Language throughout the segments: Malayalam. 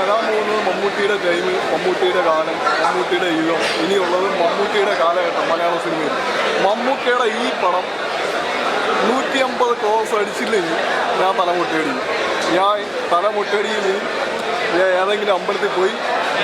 വരാൻ പോകുന്നത് മമ്മൂട്ടിയുടെ ടൈം മമ്മൂട്ടിയുടെ കാലം മമ്മൂട്ടിയുടെ യുഗം ഇനിയുള്ളത് മമ്മൂട്ടിയുടെ കാലഘട്ടം മലയാള സിനിമയിൽ. മമ്മൂട്ടിയുടെ ഈ പടം നൂറ്റി അമ്പത് ക്രോസ് അടിച്ചില്ലെങ്കിൽ ഞാൻ തലമുട്ടയടിക്കും ഞാൻ തലമുട്ടയടിയിൽ ഞാൻ ഏതെങ്കിലും അമ്പലത്തിൽ പോയി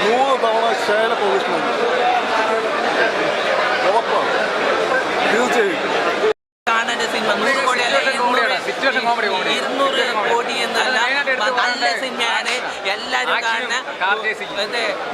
നൂറ് തവണ ശേല പ്രദക്ഷിണം ഉറപ്പാണ്. തീർച്ചയായും. ഇരുന്നൂറ് കോടി എന്നല്ല നല്ല സിനിമയാണ്. എല്ലാരും car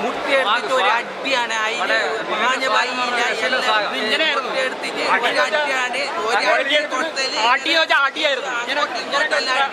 മുട്ടിയെടുത്തിട്ട് ഒരു അടിയാണ്. അതിന് മാഞ്ഞ. മുട്ടിയെടുത്തിട്ട് ഒരു അടിയാണ്. ഒരു അടി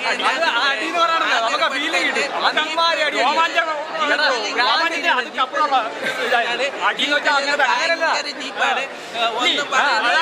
അടിയാണ്.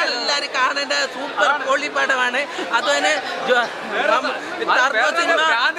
എല്ലാരും കാണേണ്ട സൂപ്പർ പൊളി പടമാണ്.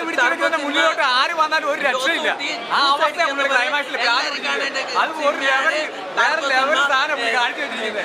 പിടിച്ചവരുടെ മുന്നിലോട്ട് ആര് വന്നാലും ഒരു രക്ഷയില്ല. ആ അവസ്ഥ പിടിക്കുന്നത് അത് ഒരു ലെവൽ വേറെ ലെവൽ സാധനം കാണിച്ചു വെച്ചിരിക്കുന്നത്.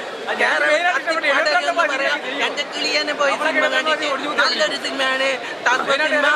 എന്റെ കിളിയനെ പോയി സിനിമ കണ്ടിട്ട് നല്ലൊരു സിനിമയാണ്. Turbo cinema.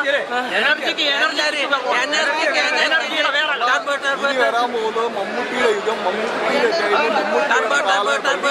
Turbo Turbo Turbo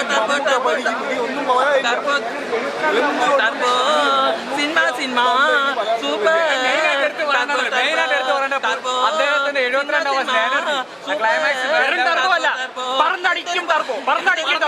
Turbo cinema cinema. Super. അദ്ദേഹത്തിന്റെ എഴുപത്തിരണ്ടാം ക്ലൈമാക്സ് വെറും ടർബോ പറന്നടിക്കും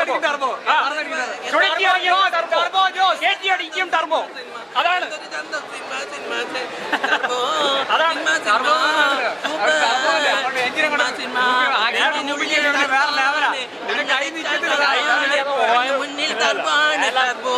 നിൽക്കത്തില്ല. കൈ അതാണ് മുന്നിൽ ടർബോആണ് ടർബോ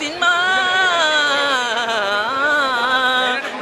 സിനിമ.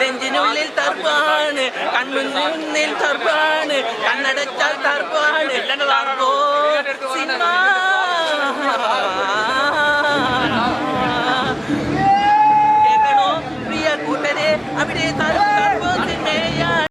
നെഞ്ചിനുള്ളിൽ ടർബാണ് കൺമുന്നിൽ ടർബാണ് കണ്ണടച്ചാൽ ടർബാണ് ടർബോ സിനിമ.